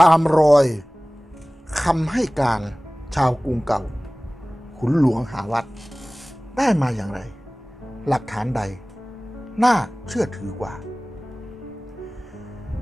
ตามรอยคำให้การชาวกรุงเก่า ขุนหลวงหาวัด ได้มาอย่างไร หลักฐานใด น่าเชื่อถือกว่า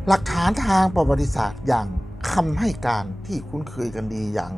หลักฐานทางประวัติศาสตร์อย่างคำให้การที่คุ้นเคยกันดีอย่าง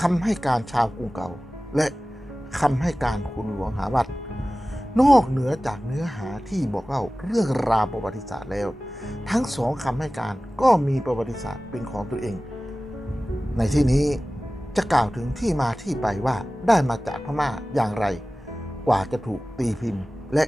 คำให้การชาวกรุงเก่า และคำให้การขุนหลวงหาวัด นอกเหนือจากเนื้อหาที่บอกเล่าเรื่องราวประวัติศาสตร์แล้ว ทั้งสองคำให้การก็มีประวัติศาสตร์เป็นของตัวเอง ในที่นี้จะกล่าวถึงที่มาที่ไปว่าได้มาจากพม่าอย่างไร กว่าจะถูกตีพิมพ์ และ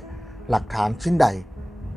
หลักฐานชิ้นใด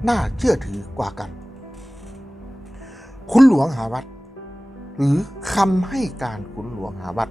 น่าเชื่อถือกว่ากัน คุณหลวงหาวัดหรือคำให้การขุนหลวงหาวัด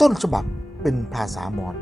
ต้นฉบับเป็นภาษามอญ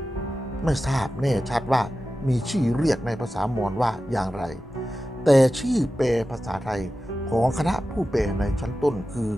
ไม่ทราบแน่ชัดว่า มีชื่อเรียกในภาษามอญว่าอย่างไร แต่ชื่อแปลภาษาไทยของคณะผู้แปลในชั้นต้นคือ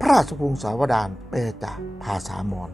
พระราชพงศาวดารแปลจากภาษามอญ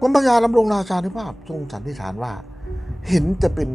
กรมพระยาลำรงราชานุภาพทรงสันนิษฐานว่า เห็นจะเป็น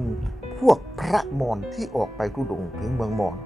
พวกพระมอญที่ออกไปทุดงถึงเมืองมอญ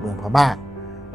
เมืองพม่า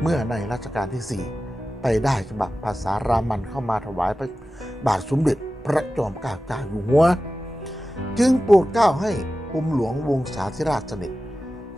เมื่อในรัชกาลที่ 4 ไปได้ฉบับภาษารามันเข้ามาถวายพระบาทสมเด็จพระจอมเกล้าเจ้าอยู่หัว จึงโปรดเกล้าให้กรมหลวงวงศาธิราชสนิท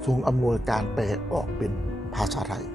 ทรงอำนวยการแปลออกเป็นภาษาไทย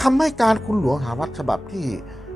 คำให้การคุณหลวงหาวัดฉบับที่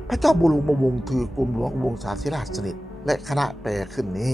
พระเจ้าบุรุมวงศ์ถือกรมหลวงวงศาธิราชสนิทและคณะแปลขึ้นนี้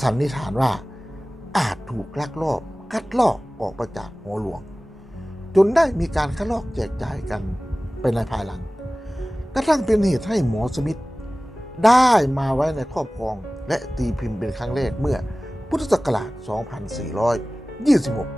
สันนิษฐานว่าอาจถูกลักลอบคัดลอกออกมาจากหัวหลวง จนได้มีการคัดลอกแจกจ่ายกันเป็นในภายหลังกระทั่งเป็นเหตุให้หมอสมิธได้มาไว้ในครอบครอง และตีพิมพ์เป็นครั้งแรกเมื่อพุทธศักราช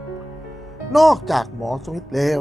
2426 นอกจากหมอสมิธแล้ว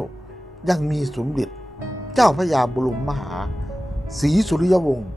ยังมีสมเด็จเจ้าพระยาบรมมหาศรีสุริยวงศ์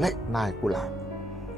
และนายกุลาบ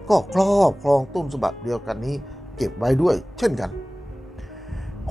ก็ครอบครองต้นฉบับเดียวกันนี้เก็บไว้ด้วยเช่นกัน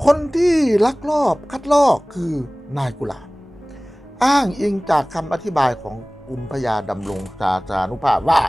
คนที่ลักลอบคัดลอกคือนายกุลาบอ้างอิงจากคำอธิบายของกุมพยาดำรงชาจานุภาพว่า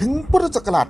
ถึงพุทธศักราช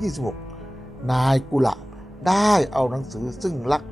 2426 นายกุลาบได้เอาหนังสือซึ่งลัก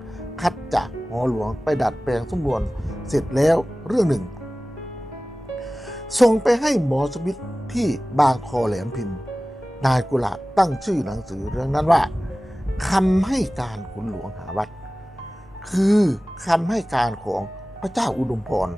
คัดจากหอหลวงไปดัดแปลงสมนวนเสร็จแล้วเรื่องหนึ่ง ส่งไปให้หมอสมิธที่บางคอแหลมพิมพ์ นายกุลาบตั้งชื่อหนังสือเรื่องนั้นว่าคำให้การขุนหลวงหาวัด คือคำให้การของพระเจ้าอุดมพร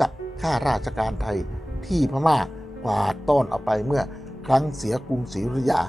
กับข้าราชการไทยที่พม่ากวาดต้อนเอาไปเมื่อ ครั้งเสียกรุงศรีอยุธยา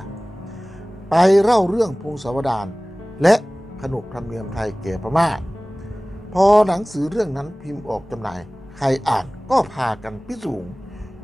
ไปเล่าเรื่องพงศาวดารและขนบธรรมเนียมไทยแก่พม่า พอหนังสือเรื่องนั้นพิมพ์ออกจำหน่าย ใครอ่านก็พากันพิสูจน์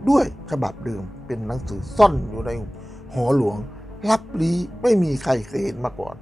ด้วยฉบับเดิมเป็นหนังสือซ่อนอยู่ในหอหลวง ลับลี้ไม่มีใครเคยเห็นมาก่อน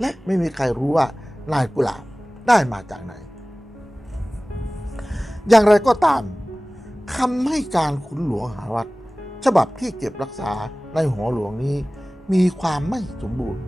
และไม่มีใครรู้ว่านายกุหลาบได้มาจากไหน อย่างไรก็ตามคำให้การขุนหลวงหาวัด ฉบับที่เก็บรักษาในหอหลวงนี้ มีความไม่สมบูรณ์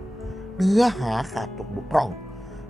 เนื้อหาขาดตกบกพร่อง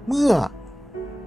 เมื่อ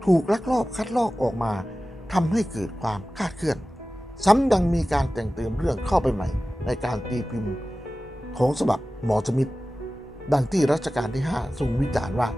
ถูกลักลอบคัดลอกออกมาทำให้เกิดความคาดเคลื่อน ซ้ำยังมีการแต่งเติมเรื่องเข้าไปใหม่ ในการตีพิมพ์ของฉบับหมอสมิธดังที่รัชกาลที่ 5 ทรงวิจารณ์ว่า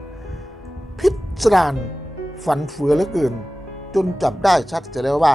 พิสดารฝันเฟือเหลือเกิน จนจับได้ชัดเจนแล้วว่า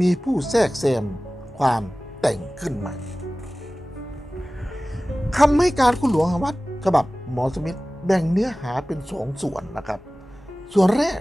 มีผู้แทรกแซมความแต่งขึ้นใหม่ คำให้การคุณหลวงหาวัดฉบับหมอสมิธแบ่งเนื้อหาเป็นสองส่วนนะครับ ส่วนแรก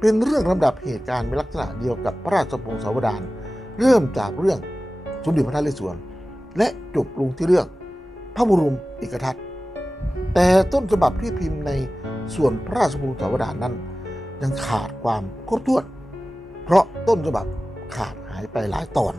เป็นเรื่องลำดับเหตุการณ์ในลักษณะเดียวกับพระราชพงศาวดารเริ่มจากเรื่องสมเด็จพระนเรศวรและจบลงที่เรื่องพระบรมเอกทัตแต่ต้นฉบับที่พิมพ์ในส่วนพระราชพงศาวดารนั้น ยังขาดความครบถ้วน เพราะต้นฉบับขาดหายไปหลายตอน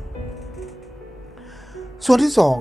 ส่วนที่สอง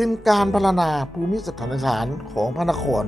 เป็นการพรรณนาภูมิสถานฐานของพระนคร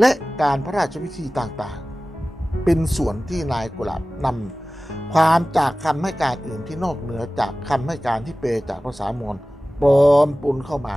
และการพระราชพิธีต่างๆ เป็นส่วนที่นายกุหลาบนำความจากคำให้การอื่นที่นอกเหนือจากคำให้การที่เปลจากภาษามอญปลอมปนเข้ามา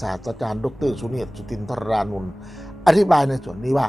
ศาสตราจารย์ ดรสุเนศสุตินทรานนท์อธิบายในส่วนนี้ว่า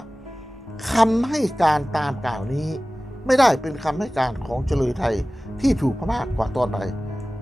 คำให้การตามกล่าวนี้ ไม่ได้เป็นคำให้การของเฉลยไทยที่ถูกพม่ากว่าตอนใด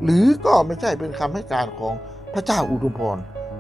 หรือก็ไม่ใช่เป็นคำให้การของ พระเจ้าอุดมพร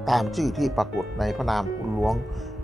ตามชื่อที่ปรากฏในพระนามคุณหลวง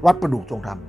วัดประดุกทรงธรรม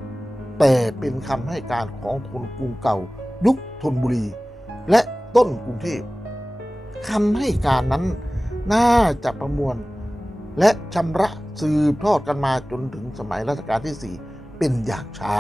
แต่เป็นคำให้การของคนกรุงเก่า ยุคธนบุรี และต้นกรุงเทพคำให้การนั้นน่าจะประมวล และชำระสืบทอดกันมาจนถึงสมัยรัชกาลที่ 4 เป็นอย่างช้า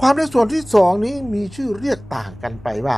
ความในส่วนที่สองนี้มีชื่อเรียกต่างกันไปว่า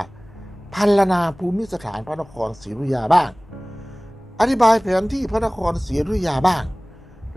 พันลนาภูมิสถานพระนครศรีอยุธยาบ้าง อธิบายแผนที่พระนครศรีอยุธยาบ้าง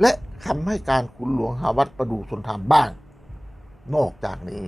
และคำให้การขุนหลวงหาวัดประดูชนธรรมบ้าง นอกจากนี้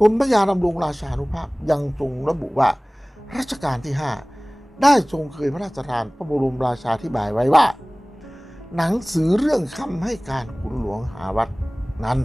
กรมพระยาดำรงราชานุภาพยังทรงระบุว่ารัชกาลที่ 5 ได้ทรงเคยพระราชทานพระบรมราชาธิบายไว้ว่า หนังสือเรื่องคำให้การขุนหลวงหาวัดนั้น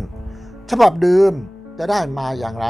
ฉบับเดิมจะได้มาอย่างไร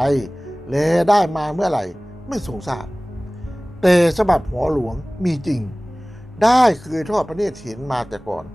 และได้มาเมื่อไหร่ไม่ทรงทราบแต่ฉบับหัวหลวงมีจริง ได้เคยทอดพระเนตรเห็นมาแต่ก่อน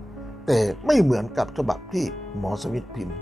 แต่ไม่เหมือนกับฉบับที่หมอสมิธพิมพ์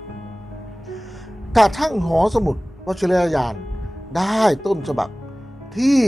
กระทั่งหอสมุดวชิรยานได้ต้นฉบับที่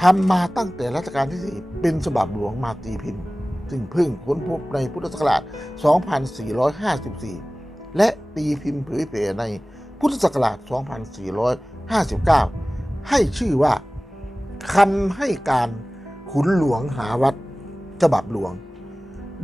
ทำมาตั้งแต่รัชกาลที่4เป็นฉบับหลวงมาตีพิมพ์ ซึ่งเพิ่งค้นพบในพุทธศักราช 2454 และตีพิมพ์เผยแผ่ในพุทธศักราช 2459 ให้ชื่อว่าคำให้การ ขุนหลวงหาวัดฉบับหลวง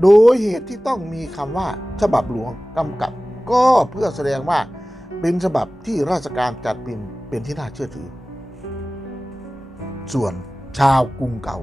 โดยเหตุที่ต้องมีคำว่าฉบับหลวงกำกับ ก็เพื่อแสดงว่าเป็นฉบับที่ราชการจัดพิมพ์เป็นที่น่าเชื่อถือ ส่วนชาวกรุงเก่า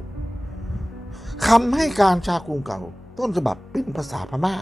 คำให้การชาวกรุงเก่า ต้นฉบับเป็นภาษาพม่า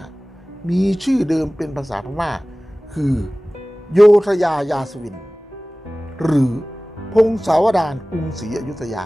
มีชื่อเดิมเป็นภาษาพม่า คือ โยธยายาสวิน หรือพงศาวดารกรุงศรีอยุธยา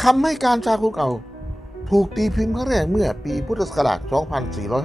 คำให้การชาวกรุงเก่าถูกตีพิมพ์ครั้งแรกเมื่อปีพุทธศักราช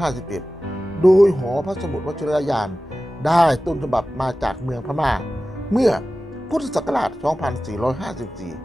2451 โดยหอพระสมุดวชิรยาน ได้ต้นฉบับมาจากเมืองพม่า เมื่อพุทธศักราช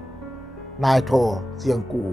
2454 นายโทเซียงกู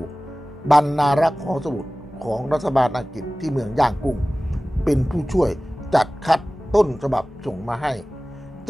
บรรณารักษ์หอสมุดของรัฐบาลอังกฤษที่เมืองย่างกุ้ง เป็นผู้ช่วยจัดคัดต้นฉบับส่งมาให้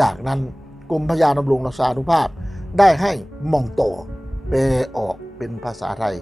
จากนั้นกรมพยาดำรงราชานุภาพได้ให้มองโต แปลออกเป็นภาษาไทย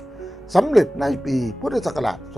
สำเร็จในปีพุทธศักราช 2455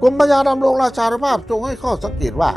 กรมพระยาดำรงราชานุภาพทรงให้ข้อสังเกตว่า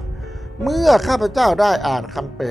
เมื่อข้าพเจ้าได้อ่านคำแปล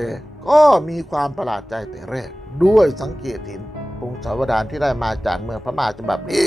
ก็มีความประหลาดใจแต่แรก ด้วยสังเกตเห็นพงศาวดารที่ได้มาจากเมืองพม่าฉบับนี้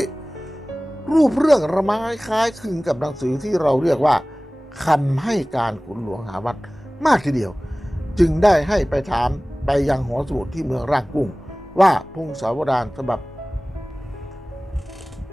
รูปเรื่องระไม้คล้ายคลึงกับหนังสือที่เราเรียกว่าคำให้การขุนหลวงหาวัดมากทีเดียว จึงได้ให้ไปถาม ไปยังหอสมุดที่เมืองรางกุ้ง ว่าพงศาวดารฉบับ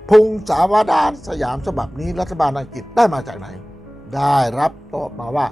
พงศาวดารสยามฉบับนี้รัฐบาลอังกฤษได้มาจากไหน ได้รับตอบมาว่า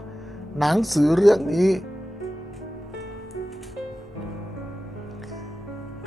หนังสือเรื่องนี้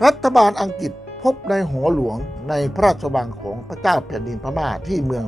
รัฐบาลอังกฤษพบในหอหลวงในพระราชวังของพระเจ้าแผ่นดินพม่าที่เมือง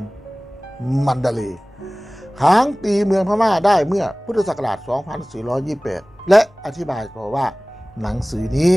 มันดาเลย์ หางตีเมืองพม่าได้เมื่อพุทธศักราช 2428 และอธิบายต่อว่า หนังสือนี้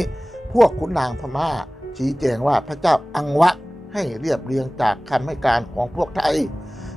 พวกขุนนางพม่า ชี้แจงว่าพระเจ้าอังวะให้เรียบเรียงจากคำให้การของพวกไทย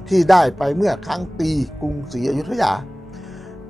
ที่ได้ไปเมื่อครั้งตีกรุงศรีอยุธยา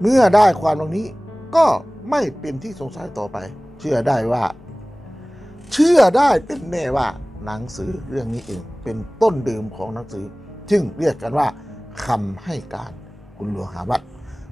เมื่อได้ความตรงนี้ก็ไม่เป็นที่สงสัยต่อไป เชื่อได้ว่า เชื่อได้เป็นแน่ว่าหนังสือเรื่องนี้เองเป็นต้นเดิมของหนังสือซึ่งเรียกกันว่า คำให้การคุณหลวงหาวัด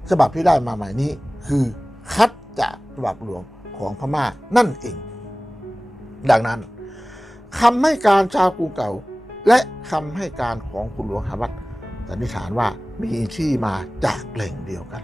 ฉบับที่ได้มาใหม่นี้คือคัดจากฉบับหลวงของพม่านั่นเอง ดังนั้นคำให้การชาวกรุงเก่า และคำให้การของคุณหลวงหาวัดสันนิษฐานว่ามีที่มาจากแหล่งเดียวกัน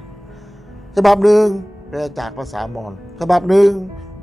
ฉบับหนึ่งแปลจากภาษามอญฉบับหนึ่ง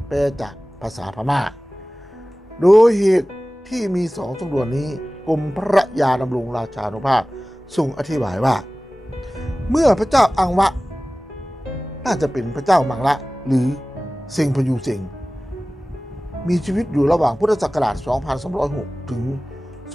แปลจากภาษาพม่า โดยเหตุที่มีสองสำนวนนี้กรมพระยาดำรงราชานุภาพ ทรงอธิบายว่า เมื่อพระเจ้าอังวะ น่าจะเป็นพระเจ้ามังละ หรือเซิงพยูเซิงมีชีวิตอยู่ระหว่างพุทธศักราช2306 ถึง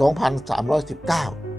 2319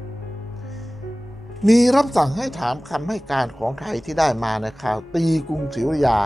มีรับสั่งให้ถามคำให้การของไทยที่ได้มาในข่าวตีกรุงศรีอยุธยา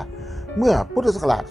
เมื่อพุทธศักราช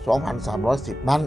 2310 นั้น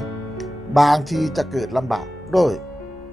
บางทีจะเกิดลำบากด้วย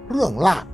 เรื่องลาบ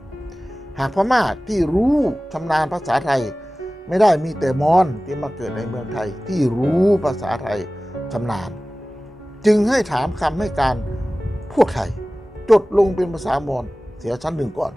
หากพม่าที่รู้ชำนาญภาษาไทย ไม่ได้มีแต่มอญที่มาเกิดในเมืองไทยที่รู้ภาษาไทยชำนาญ จึงให้ถามคำให้การพวกไทย จดลงเป็นภาษามอญเสียชั้นหนึ่งก่อน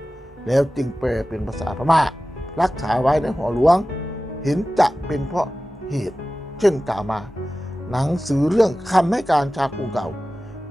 แล้วจึงแปลเป็นภาษาพม่า รักษาไว้ในหอหลวง เห็นจะเป็นเพราะเหตุ เช่นกล่าวมา หนังสือเรื่องคำให้การชาวกรุงเก่า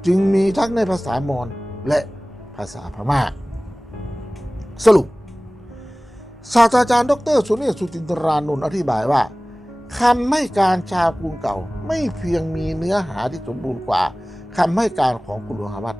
จึงมีทั้งในภาษามอญและภาษาพม่า สรุป ศาสตราจารย์ดรสุเนศสุจินตรานนท์อธิบายว่าคำให้การชาวกรุงเก่าไม่เพียงมีเนื้อหาที่สมบูรณ์กว่าคำให้การของคุณหลวงหาวัด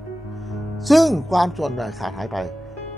ซึ่งความส่วนใหญ่ขาดหายไป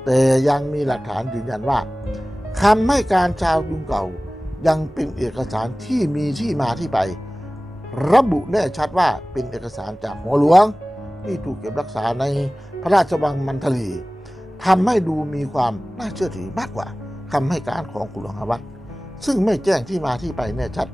แต่ยังมีหลักฐานยืนยันว่าคำให้การชาวกรุงเก่า ยังเป็นเอกสารที่มีที่มาที่ไป ระบุแน่ชัดว่าเป็นเอกสารจากหัวหลวง ที่ถูกเก็บรักษาในพระราชวังมันทลีทำให้ดูมีความน่าเชื่อถือมากกว่า คำให้การของคุหลวงหาวัดซึ่งไม่แจ้งที่มาที่ไปแน่ชัด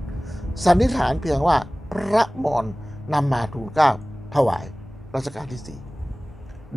สันนิษฐานเพียงว่าพระมอญนำมาทูลเกล้าถวายรัชกาลที่สี่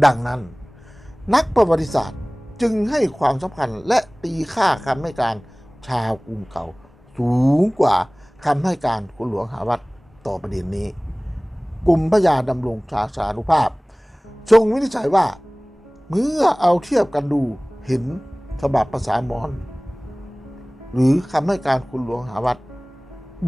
ดังนั้น นักประวัติศาสตร์จึงให้ความสำคัญและตีค่าคำให้การชาวกรุงเก่า สูงกว่าคำให้การคุณหลวงหาวัดต่อประเด็นนี้ กลุ่มพระยาดำรงชาสานุภาพ ทรงวินิจฉัยว่า เมื่อเอาเทียบกันดูเห็น ฉบับภาษามอญหรือคำให้การคุณหลวงหาวัด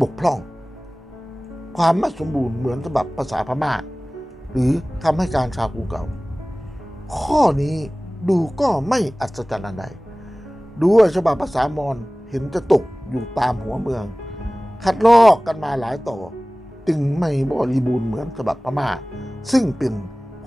บกพร่อง ความไม่สมบูรณ์เหมือนฉบับภาษาพม่า หรือคำให้การชาวกรุงเก่า ข้อนี้ดูก็ไม่อัศจรรย์อันใดดูว่าฉบับภาษามอญเห็นจะตกอยู่ตามหัวเมือง คัดลอกกันมาหลายต่อ จึงไม่บริบูรณ์เหมือนฉบับพม่า ซึ่งเป็น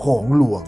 ของหลวง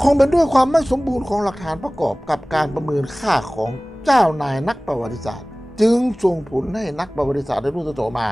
คงเป็นด้วยความไม่สมบูรณ์ของหลักฐานประกอบกับการประเมินค่าของเจ้านายนักประวัติศาสตร์ จึงส่งผลให้นักประวัติศาสตร์ในรุ่นต่อมา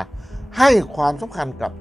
ให้ความสำคัญกับ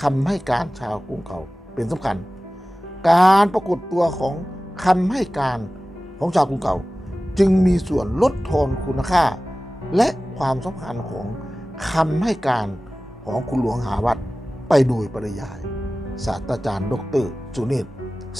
คำให้การชาวกรุงเก่าเป็นสำคัญ การปรากฏตัวของคำให้การของชาวกรุงเก่า จึงมีส่วนลดทอนคุณค่า และความสำคัญของคำให้การของคุณหลวงหาวัดไปโดยปริยาย ศาสตราจารย์ ดรสุเนศ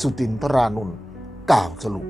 สุตินทรานนท์กล่าวสรุป